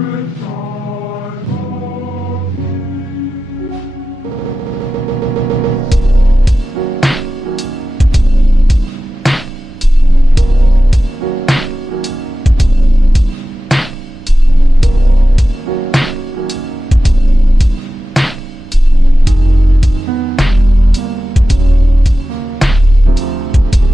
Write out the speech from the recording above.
rejoice.